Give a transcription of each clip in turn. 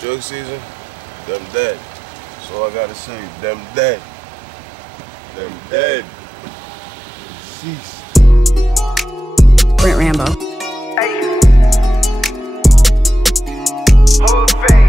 Jugg season, them dead. That's all I gotta say. Them dead. Them dead. Cease. Brent Rambo. Hit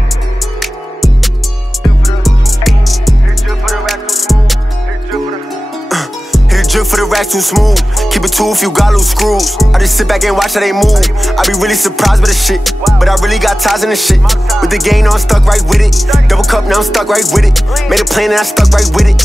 drip for the racks too smooth. Keep it two if you got loose screws. I just sit back and watch how they move. I be really surprised by the shit. But I really got ties in the shit. With the game, I'm stuck right with it. Double cup, now I'm stuck right with it. Made a plan and I stuck right with it.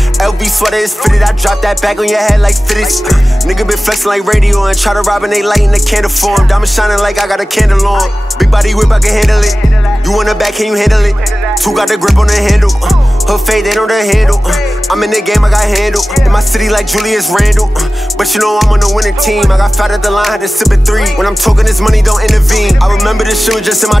LV sweater is fitted. I drop that bag on your head like fittest. Nigga been flexing like radio and try to rob and they lighting the candle for him. Diamond shining like I got a candle on. Big body whip, I can handle it. You want the back, can you handle it? Two got the grip on the handle. Her fade, they know the handle. I'm in the game, I got handle. In my city like Julius Randle. But you know I'm on the winning team. I got fat at the line, had to sip it three. When I'm talking this money, don't intervene. I remember this shit was just in my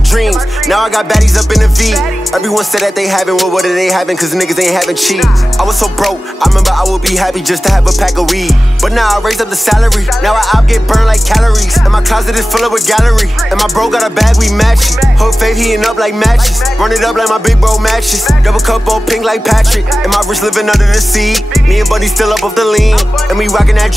dreams. Now I got baddies up in the V. Everyone said that they having, well, what are they having? Cause niggas ain't having cheese. I was so broke, I remember I would be happy just to have a pack of weed. But now I raised up the salary. Now I out get burned like calories. And my closet is full up with gallery. And my bro got a bag, we matching. Whole faith heating up like matches. Run it up like my big bro matches. Double cup all pink like Patrick. And my wrist living under the sea. Me and Buddy still up off the lean. And we rocking that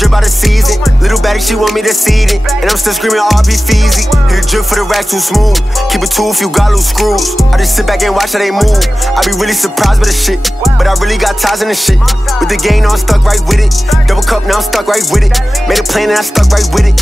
drip out of season. Little baddie, she want me to seed it. And I'm still screaming RB Feezy. Hit a drip for the racks too smooth. Keep it two if you got loose screws. I just sit back and watch how they move. I be really surprised by the shit. But I really got ties in the shit. With the game, now I'm stuck right with it. Double cup, now I'm stuck right with it. Made a plan and I stuck right with it.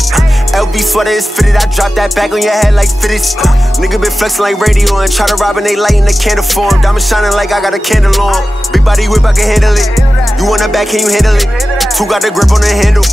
LV sweater is fitted. I drop that bag on your head like fittest. Nigga been flexing like radio and try to rob and they lighting the candle for him. Diamond shining like I got a candle on. Big body whip, I can handle it. You want the back, can you handle it? Two got the grip on the handle.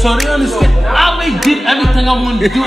So they understand. I already did everything I wanted to do.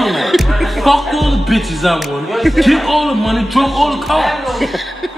Fucked all the bitches I wanted. Took all the money, drunk all the cars.